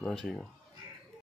No sigo.